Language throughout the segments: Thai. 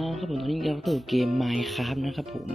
อ่าครับผมตอนนี้เราก็สู่เกม Minecraft นะครับผม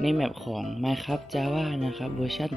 ในแมปของ Minecraft Java นะครับเวอร์ชัน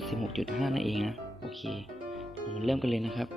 1.16.5 นั่นเองนะ โอเคผมเริ่มกันเลยนะครับ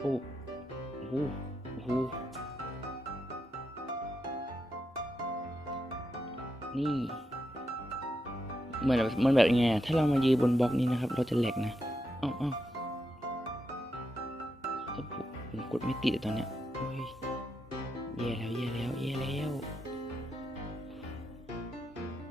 โอ้โหโอ้โหนี่เหมือนแบบมันแบบไงถ้าเรามายืนบนบล็อกนี้นะครับ เราจะแหลกนะอ้าวอ้าวจะผมกดไม่ติดตอนเนี้ยโอ้ยแย่แล้วแย่แล้วแย่แล้ว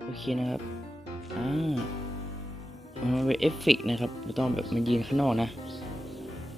โอเคนะครับ อ่า มันเป็นเอฟเฟกต์นะครับเราต้องแบบมันยืนข้างนอกนะ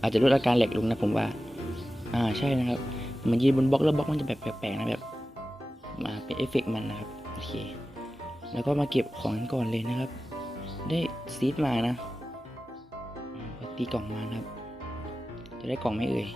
อาจจะลดอาการแหลกลงนะผมว่า อ่า ใช่นะครับ มันยืนบนบล็อกแล้วบล็อกมันจะแบบแปลกๆนะแบบ มาเป็นเอฟเฟกต์มันนะครับ โอเค แล้วก็มาเก็บของกันก่อนเลยนะครับ ได้ซีดมานะตีกล่องมานะครับ จะได้กล่องไหม่เอ่ย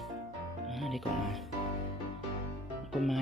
อ่าได้กล่องมา ต้นไม้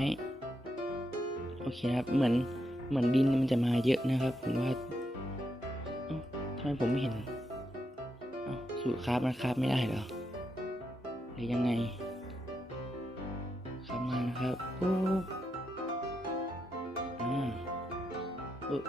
โอเคนะครับ เหมือนเหมือนดินมันจะมาเยอะนะครับผมว่าทำไมผมไม่เห็นสูตรคราฟมันคราฟไม่ได้หรอหรือยังไงครามานะครับปุ๊บอ่าเออ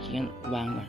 เคงั้นวางก่อน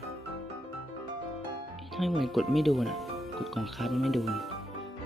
ทำไมเหมือนกดไม่โดนอะ กดกองคราฟมันไม่โดน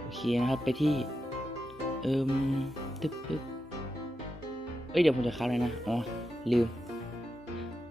โอเคนะครับไปที่ เอิมตึ๊บตึ๊บเอ้ยเดี๋ยวผมจะค้าเลยนะ อ๋อ ลืม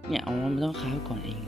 เนี่ยอ๋อมันต้องค้าก่อนเอง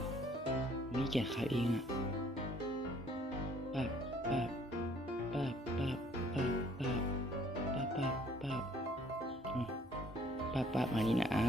ม่แกะค้าเองอะปั๊บปั๊บปั๊บปั๊บปั๊บปั๊บปั๊บปั๊บปั๊บปั๊บปั๊บมานี่นะอ่า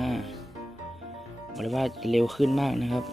บอกเลยว่าเร็วขึ้นมากนะครับ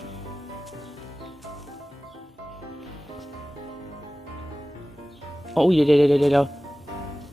โอ้ยเดี๋ยวเดี๋ยวเดี๋ยว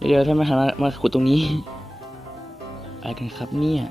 เดี๋ยวท่านมาหามามาขุดตรงนี้ อะไรกันครับเนี่ย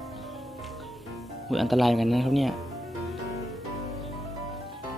อุยอันตรายเหมือนกันนะครับเนี่ย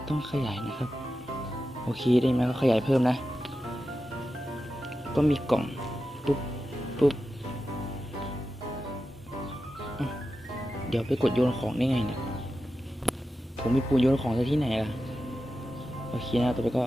ต้องขยายนะครับ โอเคได้ไหมก็ขยายเพิ่มนะ ก็มีกล่อง ปุ๊บ ปุ๊บ เดี๋ยวไปกดโยนของได้ไงเนี่ย ผมมีปูนโยนของซะที่ไหนล่ะ โอเคนะ ต่อไปก็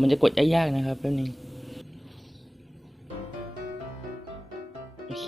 มันจะกดยากๆนะครับแป๊บนึง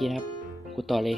โอเคนะครับกูต่อเลย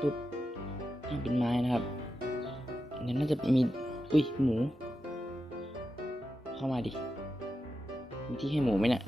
ปุ๊บอะเป็นไม้นะครับเนี่ยน่าจะมี อุ้ยหมู เข้ามาดิ มีที่ให้หมูไหมเนี่ย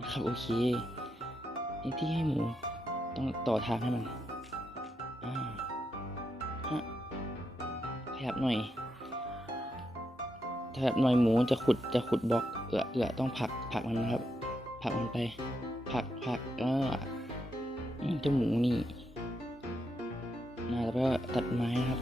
นะครับโอเคมีที่ให้หมู ต้องต่อทางให้มันอ่าฮะขยับหน่อยขยับหน่อยหมูจะขุดจะขุดบล็อกเอือเอือต้องผลักผลักมันนะครับผลักมันไป ผักผักเอออืมเจ้าหมูนี่นะแล้วก็ตัดไม้นะครับ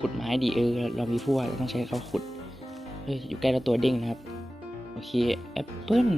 ขุดไม้ดีเออ เรามีผู้ว่าเราต้องใช้เขาขุดเฮ้ยอยู่ใกล้เราตัวเด้งนะครับ โอเคแอปเปิ้ล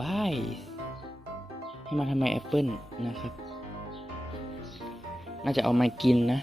วายให้มาทำไมแอปเปิ้ลนะครับ น่าจะเอามากินนะ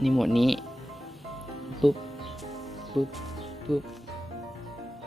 ในหมวดนี้ ปุ๊บ ปุ๊บ ปุ๊บ โห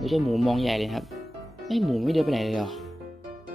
ดูเจ้าหมูมองใหญ่เลยครับไอ้หมูไม่เดินไปไหนเลยเหรอ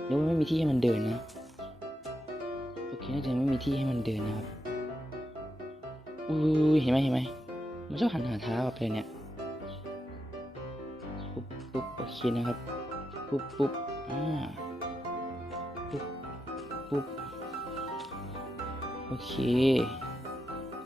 หรือว่าไม่มีที่ให้มันเดินนะโอเคน่าจะไม่มีที่ให้มันเดินนะครับอุ้ยเห็นไหมเห็นไหมมันชอบหันหาเท้าออกไปเนี่ยปุ๊บปุ๊บโอเคนะครับปุ๊บปุ๊บอ่าปุ๊บปุ๊บโอเค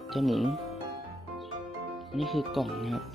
เจ้าหมูอันนี้คือกล่องนะครับ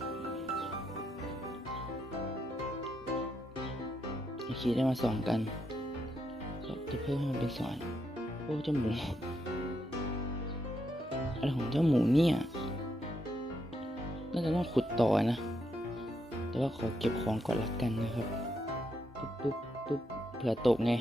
คได้มาสองกัน ก็จะเพิ่มให้มันเป็นสองอันโอ้เจ้าหมูอะไรของเจ้าหมูเนี่ยน่าจะต้องขุดต่อนะ แต่ว่าขอเก็บของก่อนละกันนะครับ ปุ๊บปุ๊บปุ๊บเผื่อตกไง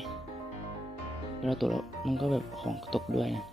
เวลาตกแล้วมันก็แบบของตกด้วยนะ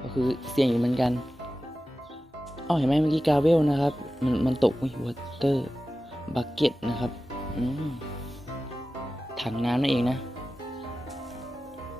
ก็คือเสี่ยงอยู่เหมือนกันอ๋อเห็นไหมเมื่อกี้กาเวลนะครับ มันมันตกวิวอเตอร์บักเก็ตนะครับ อืม ถังน้ำนั่นเองนะ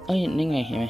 เอ้ยนี่ไงเห็นไหม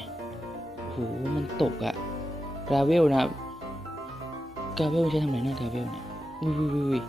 โหมันตกอะกราเวลนะครับกราเวลใช้ทำอะไรนะกราเวลเนี่ยอุ้ยอุ้ยอุ้ยอุ้ย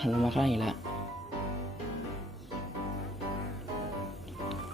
หันลงมาข้างล่างอีกแล้ว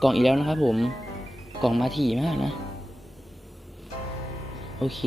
กล่องอีกแล้วนะครับผมกล่องมาถี่มากนะ โอเค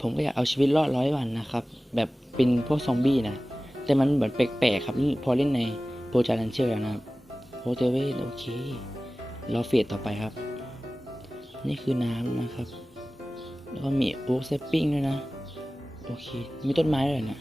ผมก็อยากเอาชีวิตรอดร้อยวันนะครับ แบบเป็นพวกซอมบี้นะ แต่มันเหมือนแปลกๆครับ พอเล่นในโปรจารันเชอร์นะครับโปรเทเวโอเครอเฟสต่อไปครับ นี่คือน้ำนะครับ แล้วก็มีโอ๊กเซปปิ้งด้วยนะ โอเค มีต้นไม้ด้วยนะ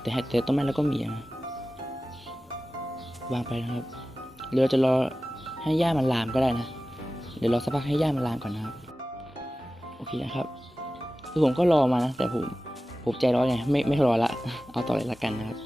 แต่แต่ต้นไม้แล้วก็มีนะวางไปนะครับเดี๋ยวเราจะรอให้หญ้ามันลามก็ได้นะ เดี๋ยวรอสักพักให้หญ้ามันลามก่อนนะครับ โอเคนะครับ คือผมก็รอมานะ แต่ผมผมใจร้อนไงไม่ไม่รอละ เอาต่อเลยละกันนะครับ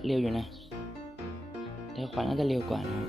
ดเร็วอยู่นะ แต่ขวานน่าจะเร็วกว่านะครับ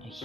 โอเค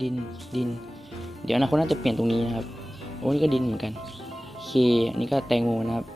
ดิน ดิน เดี๋ยวอนะคนน่าจะเปลี่ยนตรงนี้นะครับ โอ้นี่ก็ดินเหมือนกันเคอันนี้ก็แตงโมนะครับ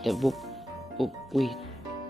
แต่บุกอุบอุ้ย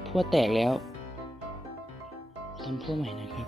พั่วแตกแล้วทำพั่วใหม่นะครับ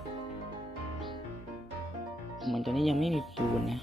เหมือนตอนนี้ยังไม่มีปูนนะ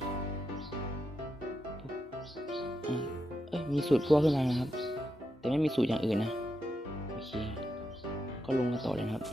มีสูตรพั่วขึ้นมานะครับ แต่ไม่มีสูตรอย่างอื่นนะโอเคก็ลงกันต่อเลยครับ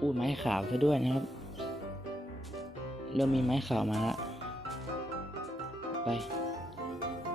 อู้ไม้ขาวซะด้วยนะครับ เริ่มมีไม้ขาวมาละไป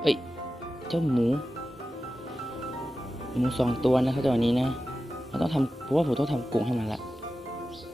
เอ้ย เจ้าหมู หมูสองตัวนะครับตอนนี้นะเราต้องทำเพราะว่าผมต้องทำกรงให้มันละ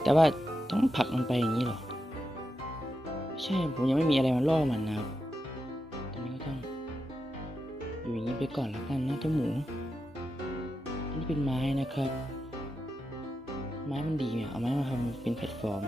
แต่ว่าต้องผลักมันไปอย่างนี้เหรอ ใช่ ผมยังไม่มีอะไรมาล่อมันนะครับ อย่างนี้ไปก่อนละกันนะเจ้าหมูอันนี้เป็นไม้นะครับ ไม้มันดีเนี่ยเอาไม้มาทำเป็นแพลตฟอร์ม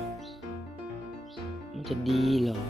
มันจะดีเหรอ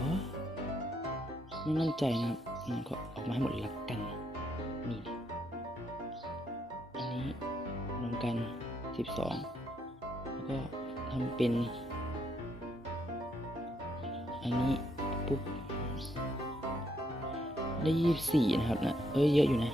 ไม่มั่นใจนะครับงั้นก็ออกมาให้หมดลยละกันนี่อันนี้รวมกัน 12 แล้วก็ทำเป็น อันนี้ปุ๊บ ได้24นะครับนะเอ้ยเยอะอยู่นะ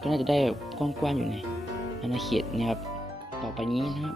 ก็น่าจะได้แบบกว้างๆอยู่ในอาณาเขตเนี่ยครับ ต่อไปนี้นะครับ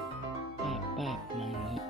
ป้าป้ามาอย่างนี้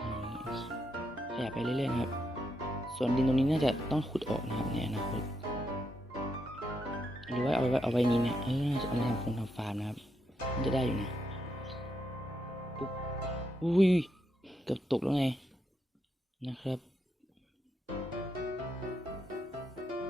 มานี้ขยับไปเรื่อยๆนะครับ ส่วนดินตรงนี้น่าจะต้องขุดออกนะครับในอนาคตหรือว่าเอาไว้เอาไว้นี้เนี่ยเออเอามาทำฟงทำฟาร์มนะครับมันจะได้อยู่นะปุ๊บอุ้ยเกือบตกแล้วไงนะครับ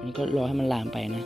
นนี้ก็รอให้มันลามไปนะ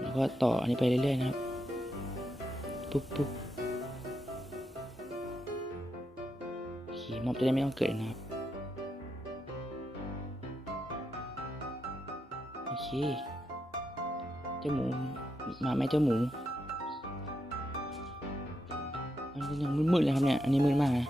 แล้วก็ต่ออันนี้ไปเรื่อยๆนะครับ ปุ๊บปุ๊บโอเคมอบจะได้ไม่ต้องเกิดนะครับ โอเค เจ้าหมู มาไหมเจ้าหมูอันนี้ยังมืดๆเลยครับเนี่ย อันนี้มืดมากนะ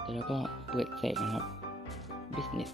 แต่แล้วก็เปิดแสงนะครับ business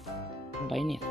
brightness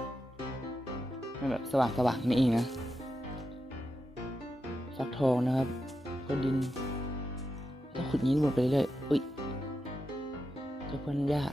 มันแบบสว่างสว่างๆนี่เองนะฟักทองนะครับ ก็ดินต้องขุดนี้วนไปเรื่อยๆอุ้ยเจ้าเพื่อนยาก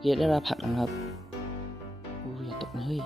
เกดได้รับผักนะครับอู้อย่าตกนะเฮ้ย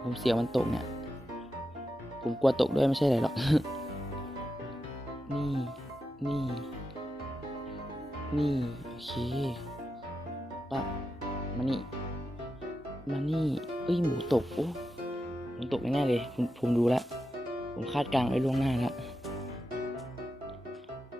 ผมเสียวมันตกเนี่ย ผมกลัวตกด้วยไม่ใช่อะไรหรอก นี่ นี่ นี่ โอเคปั๊บมานี่ มานี่เอ้ยหมูตกโอ้หมูตกแน่เลยผมผมดูแล้วผมคาดการณ์ไว้ล่วงหน้าแล้ว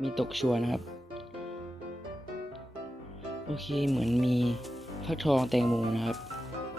มีตกชัวนะครับ โอเคเหมือนมีฟักทองแตงโมนะครับ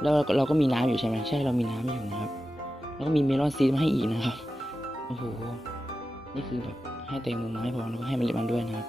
แล้วเราก็มีน้ำอยู่ใช่ไหมใช่เรามีน้ำอยู่นะครับ แล้วก็มีเมลอนซีดมาให้อีกนะครับโอ้โหนี่คือแบบให้แตงโมมาให้พอแล้วก็ให้เมล็ดมันด้วยนะครับ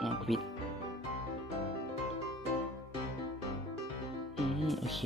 น้องพิด เค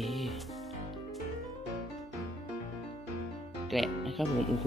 แกะนะครับผมโอ้โห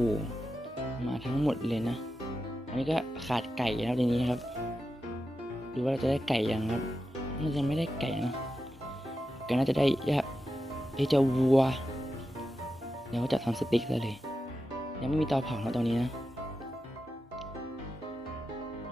มาทั้งหมดเลยนะ อันนี้ก็ขาดไก่แล้วทีนี้ครับ ดูว่าเราจะได้ไก่ยังครับน่าจะไม่ได้ไก่นะก็น่าจะได้ยาเอ้ยเจะวัวเดี๋ยวก็จะทำสติ๊กซะเลย ยังไม่มีเตาเผานะตรงนี้นะ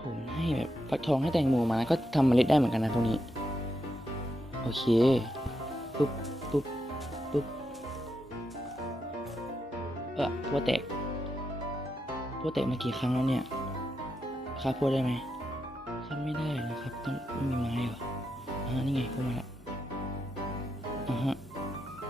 ผมให้แบบฟักทองให้แตงโมมานะก็ทำเมล็ดได้เหมือนกันนะตรงนี้ โอเค ปุ๊บปุ๊บปุ๊บเออพัวแตกพัวแตกมากี่ครั้งแล้วเนี่ยฆ่าพัวได้ไหมฆ่าไม่ได้นะครับ ต้องไม่มีไม้เหรออ่านี่ไงพวกมาละอ่าฮะ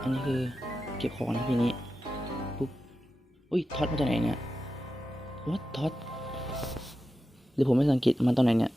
อันนี้คือเก็บของนะทีนี้ปุ๊บอุ้ยท็อตมาจากไหนเนี่ยวัดท็อตหรือผมไม่สังเกตมันตอนไหนเนี่ย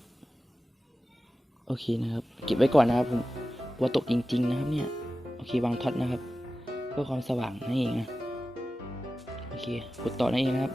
โอเคนะครับ เก็บไว้ก่อนนะครับผมกลัวตกจริง ๆ นะครับเนี่ย โอเควางท็อตนะครับ เพื่อความสว่างนั่นเองนะโอเคขุดต่อนั่นเองนะครับ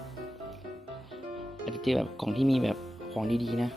อาจจะเจอแบบกล่องที่มีแบบของดีๆนะ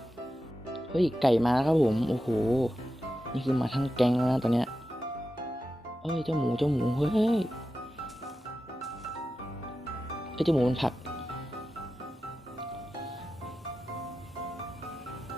เฮ้ยไก่มาแล้วครับผมโอ้โหนี่คือมาทั้งแก๊งแล้วนะตอนเนี้ยเอ้ยเจ้าหมูเจ้าหมูเฮ้ยเฮ้ยเจ้าหมูมันผลัก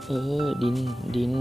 เออดินดิน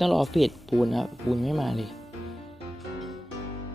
ต้องรอเฟดปูนนะครับปูนไม่มาเลย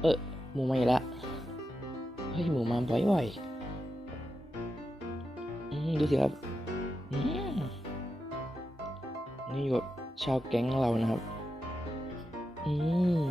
เออหมูมาอีกละเฮ้ยหมูมาบ่อยๆดูสิครับนี่อยู่กับชาวแก๊งเรานะครับ อืม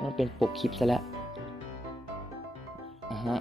ต้องเป็นปกคลิปซะแล้วอะฮะ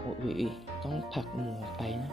โอ้ยต้องผลักหมูไปนะ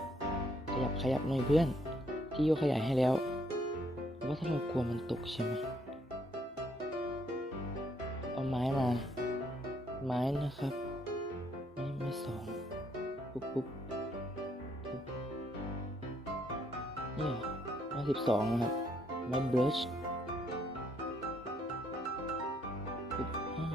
ขยับขยับหน่อยเพื่อน ที่โยขยายให้แล้ว ว่าถ้าเรากลัวมันตกใช่ไหมเอาไม้มา ไม้นะครับ ไม่ไม่สองปุ๊บปุ๊บปุ๊บนี่ไม้สิบสองนะครับ ไม้บลัชปุ๊บอ่า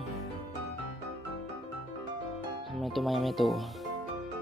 ทำไมตัวไม้ยังไม่โต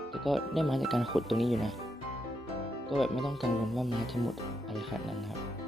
แต่ก็ได้มาจากการขุดตรงนี้อยู่นะ ก็แบบไม่ต้องกังวลว่าไม้จะหมดอะไรขนาดนั้นครับ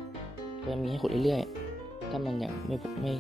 ก็จะมีให้ขุดเรื่อยๆ ถ้ามันยังไม่ไม่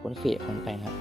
พ้นเฟสมันไปนะครับ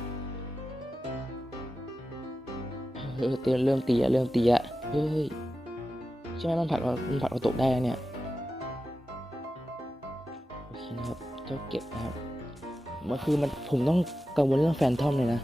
เออเตือนเริ่มตีอะเริ่มตีอะเฮ้ยใช่ไหมมันผลักมันผลักเราตกได้แล้วเนี่ยโอเคนะครับเจ้าเก็บนะครับมันคือมันผมต้องกังวลเรื่องแฟนทอมเลยนะ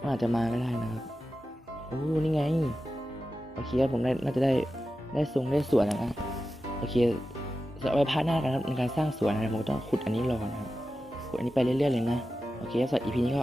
มันอาจจะมาก็ได้นะครับโอ้นี่ไงโอเคครับผมได้น่าจะได้ได้ทรงได้ส่วนนะโอเค จะเอาไปพาดหน้ากันครับในการสร้างสวนนะครับผมต้องขุดอันนี้รอนะครับขุดอันนี้ไปเรื่อยๆเลยนะโอเคสำหรับ EP นี้ก็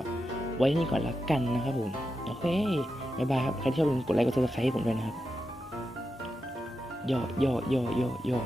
ไว้ที่นี่ก่อนละกันนะครับผมโอเคบ๊ายบายครับใครที่ชอบกดไลค์กดซับสไครต์ให้ผมด้วยนะครับย่อย่อย่อย่อย่อ